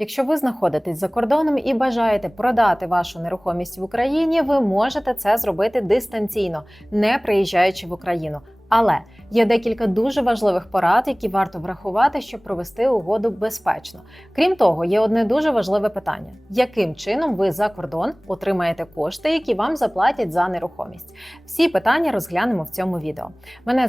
Якщо ви знаходитесь за кордоном і бажаєте продати вашу нерухомість в Україні, ви можете це зробити дистанційно, не приїжджаючи в Україну. Але є декілька дуже важливих порад, які варто врахувати, щоб провести угоду безпечно. Крім того, є одне дуже важливе питання: яким чином ви за кордон отримаєте кошти, які вам заплатять за нерухомість? Всі питання розглянемо в цьому відео. Мене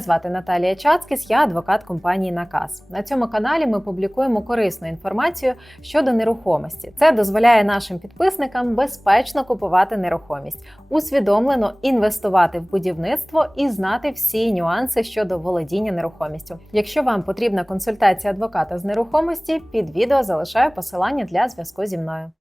звати Наталія Чацкіс, я адвокат компанії Наказ. На цьому каналі ми публікуємо корисну інформацію щодо нерухомості. Це дозволяє нашим підписникам безпечно купувати нерухомість, усвідомлено інвестувати в будівництво і знати всі нюанси щодо володіння нерухомістю. Якщо вам потрібна консультація адвоката з нерухомості, під відео залишаю посилання для зв'язку зі мною.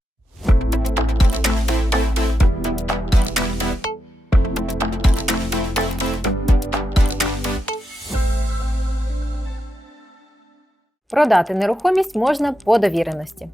Продати нерухомість можна по довіреності.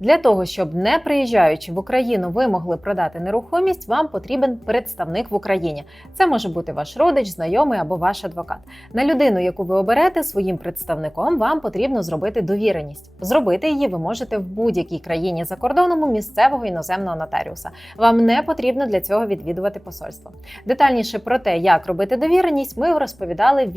Для того, щоб не приїжджаючи в Україну, ви могли продати нерухомість, вам потрібен представник в Україні. Це може бути ваш родич, знайомий або ваш адвокат. На людину, яку ви оберете своїм представником, вам потрібно зробити довіреність. Зробити її ви можете в будь-якій країні за кордоном у місцевого іноземного нотаріуса. Вам не потрібно для цього відвідувати посольство. Детальніше про те, як робити довіреність, ми розповідали в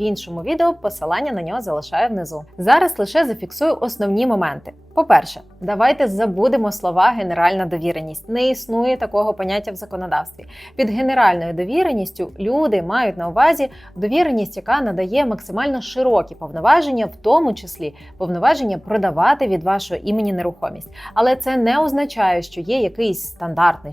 іншому відео. Посилання на нього залишаю внизу. Зараз лише зафіксую основні моменти. По-перше, давайте забудемо слова генеральна довіреність. Не існує такого поняття в законодавстві. Під генеральною довіреністю люди мають на увазі довіреність, яка надає максимально широкі повноваження, в тому числі повноваження продавати від вашого імені нерухомість. Але це не означає, що є якийсь стандартний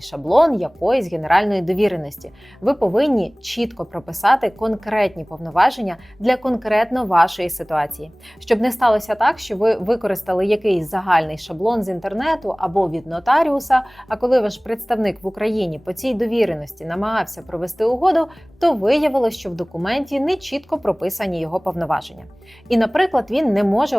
шаблон якоїсь генеральної довіреності. Ви повинні чітко прописати конкретні повноваження для конкретно вашої ситуації, щоб не сталося так, що ви використали якийсь загальний шаблон з інтернету або від нотаріуса. А коли ваш представник в Україні по цій довіреності намагався провести угоду, то виявилось, що в документі не чітко прописані його повноваження. І, наприклад, він не може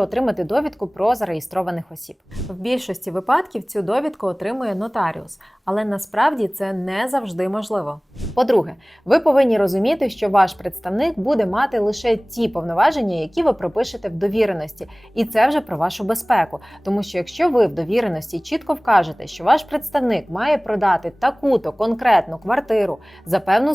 отримати довідку про зареєстрованих осіб. В більшості випадків цю довідку отримує нотаріус, але насправді це не завжди можливо. По-друге, ви повинні розуміти, що ваш представник буде мати лише ті повноваження, які ви пропишете в довіреності, і це вже про вашу безпеку. Тому що якщо ви в довіреності чітко вкажете, що ваш представник має продати таку-то конкретну квартиру за певну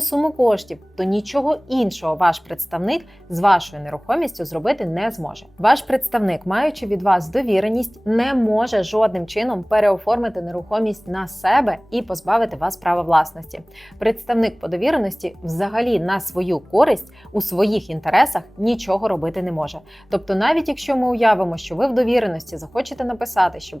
суму коштів, то нічого іншого ваш представник з вашою нерухомістю зробити не зможе. Ваш представник, маючи від вас довіреність, не може жодним чином переоформити нерухомість на себе і позбавити вас права власності. Представник по довіреності взагалі на свою користь у своїх інтересах нічого робити не може. Тобто, навіть якщо ми уявимо, що ви в довіреності захочете написати, щоб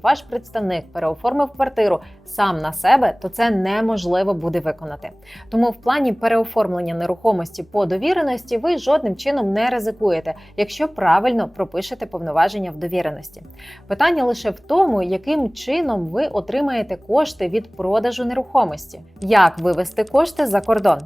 ваш представник переоформив квартиру сам на себе, то це неможливо буде виконати. Тому в плані переоформлення нерухомості по довіреності ви жодним чином не ризикуєте, якщо правильно пропишете повноваження в довіреності. Питання лише в тому, яким чином ви отримаєте кошти від продажу нерухомості, як вивести кошти за кордон.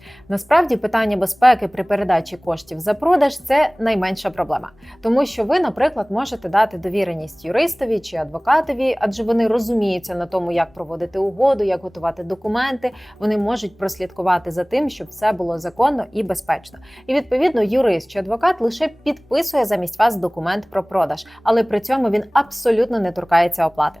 Насправді питання безпеки при передачі коштів за продаж це найменша проблема, тому що ви, наприклад, можете дати довіреність юристові чи адвокатові, адже вони розуміються на тому, як проводити угоду, як готувати документи. Вони можуть прослідкувати за тим, щоб все було законно і безпечно. І відповідно, юрист чи адвокат лише підписує замість вас документ про продаж, але при цьому він абсолютно не торкається оплати.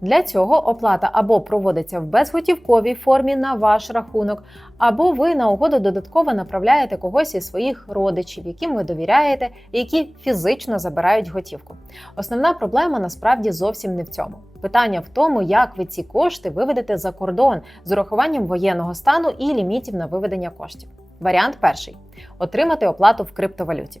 Для цього оплата або проводиться в безготівковій формі на ваш рахунок, або ви на угоду додатково направляєте когось із своїх родичів, яким ви довіряєте, які фізично забирають готівку. Основна проблема насправді зовсім не в цьому. Питання в тому, як ви ці кошти виведете за кордон з урахуванням воєнного стану і лімітів на виведення коштів. Варіант перший отримати оплату в криптовалюті.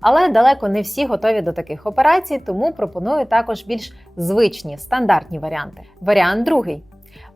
Але далеко не всі готові до таких операцій, тому пропоную також більш звичні стандартні варіанти. Варіант другий.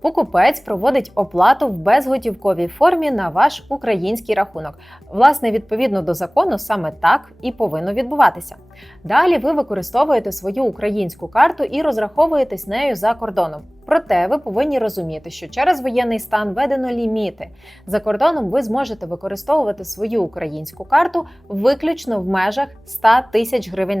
Покупець проводить оплату в безготівковій формі на ваш український рахунок. Власне, відповідно до закону, саме так і повинно відбуватися. Далі ви використовуєте свою українську карту і розраховуєтесь нею за кордоном. Проте ви повинні розуміти, що через воєнний стан введено ліміти. За кордоном ви зможете використовувати свою українську карту виключно в межах 100 тисяч гривень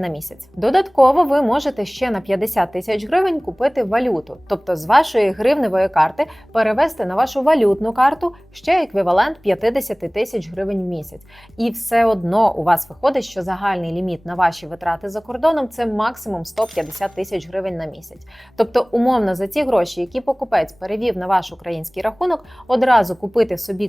на місяць. Додатково ви можете ще на 50 тисяч гривень купити валюту, тобто з вашої гривневої карти перевести на вашу валютну карту ще еквівалент 50 тисяч гривень в місяць. І все одно у вас виходить, що загальний ліміт на ваші витрати за кордоном це максимум 150 тисяч гривень на місяць. Тобто, умовно за ці гроші, які покупець перевів на ваш український рахунок, одразу купити собі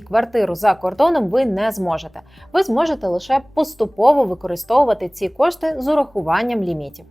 квартиру за кордоном ви не зможете. Ви зможете лише поступово використовувати ці кошти з урахуванням лімітів.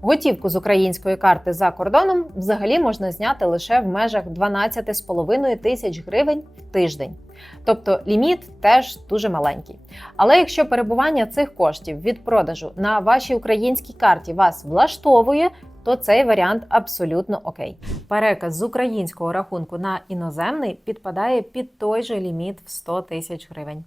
Готівку з української карти за кордоном взагалі можна зняти лише в межах 12,5 тисяч гривень в тиждень. Тобто ліміт теж дуже маленький. Але якщо перебування цих коштів від продажу на вашій українській карті вас влаштовує, то цей варіант абсолютно окей. Переказ з українського рахунку на іноземний підпадає під той же ліміт в 100 тисяч гривень.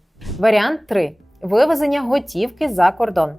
Варіант 3. Вивезення готівки за кордон.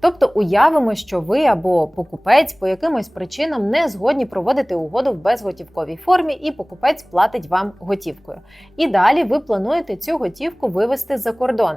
Тобто уявимо, що ви або покупець по якимось причинам не згодні проводити угоду в безготівковій формі, і покупець платить вам готівкою. І далі ви плануєте цю готівку вивести за кордон.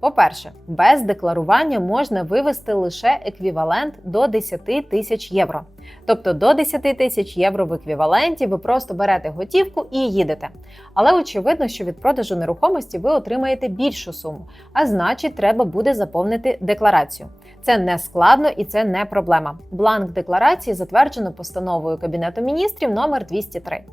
По-перше, без декларування можна вивести лише еквівалент до 10 тисяч євро. Тобто до 10 тисяч євро в еквіваленті ви просто берете готівку і їдете. Але очевидно, що від продажу нерухомості ви отримаєте більшу суму, а значить, треба буде заповнити декларацію. Це не складно і це не проблема. Бланк декларації затверджено постановою Кабінету міністрів номер 203.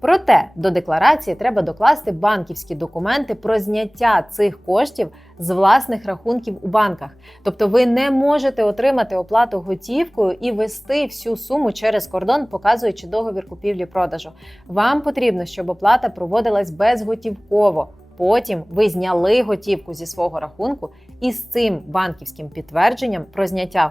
Проте до декларації треба докласти банківські документи про зняття цих коштів з власних рахунків у банках. Тобто ви не можете отримати оплату готівкою і вести всю суму через кордон, показуючи договір купівлі-продажу. Вам потрібно, щоб оплата проводилась безготівково. Потім ви зняли готівку зі свого рахунку і з цим банківським підтвердженням про зняття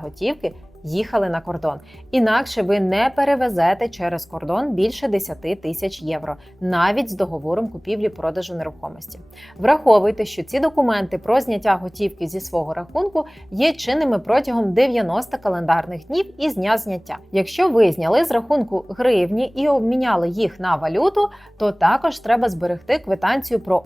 готівки їхали на кордон. Інакше ви не перевезете через кордон більше 10 тисяч євро, навіть з договором купівлі-продажу нерухомості. Враховуйте, що ці документи про зняття готівки зі свого рахунку є чинними протягом 90 календарних днів із дня зняття. Якщо ви зняли з рахунку гривні і обміняли їх на валюту, то також треба зберегти квитанцію про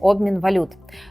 обмін валют,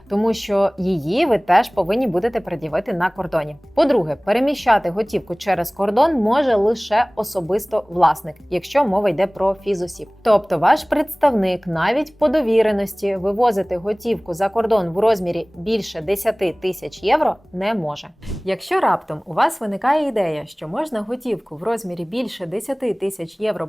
тому що її ви теж повинні будете пред'явити на кордоні. По-друге, переміщати готівку кордон може лише особисто власник, якщо мова йде про фізосіб. Тобто ваш представник навіть по довіреності вивозити готівку за кордон в розмірі більше 10 тисяч євро не може. Якщо раптом у вас виникає ідея, що можна готівку в розмірі більше 10 тисяч євро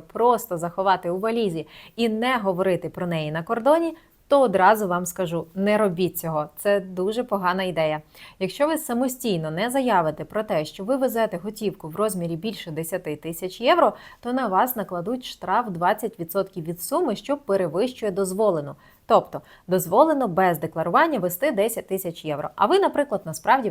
просто заховати у валізі і не говорити про неї на кордоні, то одразу вам скажу: не робіть цього. Це дуже погана ідея. Якщо ви самостійно не заявите про те, що ви везете готівку в розмірі більше 10 тисяч євро, то на вас накладуть штраф 20% від суми, що перевищує дозволену. Тобто дозволено без декларування вести 10 тисяч євро. А ви, наприклад, насправді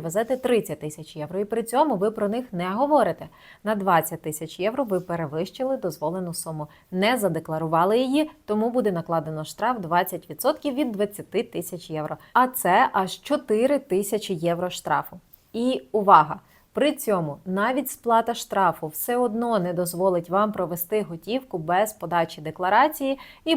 везете 30 тисяч євро, і при цьому ви про них не говорите. На 20 тисяч євро ви перевищили дозволену суму, не задекларували її, тому буде накладено штраф 20% від 20 тисяч євро. А це аж 4 тисячі євро штрафу. І увага! При цьому навіть сплата штрафу все одно не дозволить вам провести готівку без подачі декларації і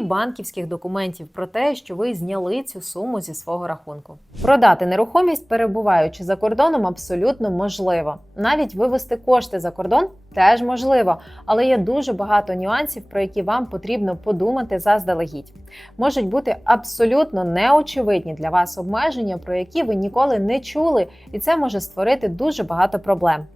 банківських документів про те, що ви зняли цю суму зі свого рахунку. Продати нерухомість, перебуваючи за кордоном, абсолютно можливо. Навіть вивести кошти за кордон теж можливо, але є дуже багато нюансів, про які вам потрібно подумати заздалегідь. Можуть бути абсолютно неочевидні для вас обмеження, про які ви ніколи не чули, і це може створити дуже багато проблем.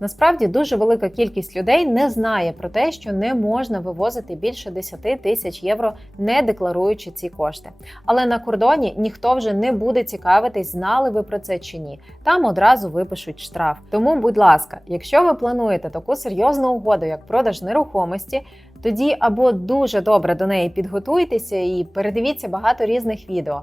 Насправді дуже велика кількість людей не знає про те, що не можна вивозити більше 10 тисяч євро, не декларуючи ці кошти. Але на кордоні ніхто вже не буде цікавитись, знали ви про це чи ні. Там одразу випишуть штраф. Тому, будь ласка, якщо ви плануєте таку серйозну угоду, як продаж нерухомості, тоді або дуже добре до неї підготуйтеся і передивіться багато різних відео,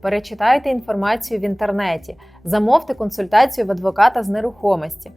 перечитайте інформацію в інтернеті, замовте консультацію в адвоката з нерухомості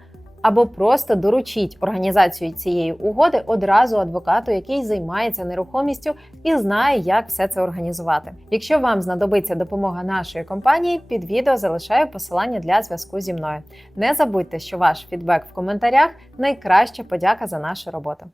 або просто доручіть організацію цієї угоди одразу адвокату, який займається нерухомістю і знає, як все це організувати. Якщо вам знадобиться допомога нашої компанії, під відео залишаю посилання для зв'язку зі мною. Не забудьте, що ваш фідбек в коментарях найкраща подяка за нашу роботу.